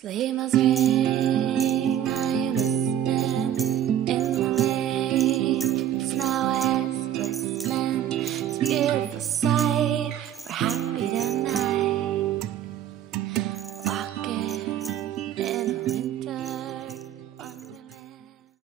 Sleigh bells ring, are you listening? In the lane, snow is glistening. It's beautiful.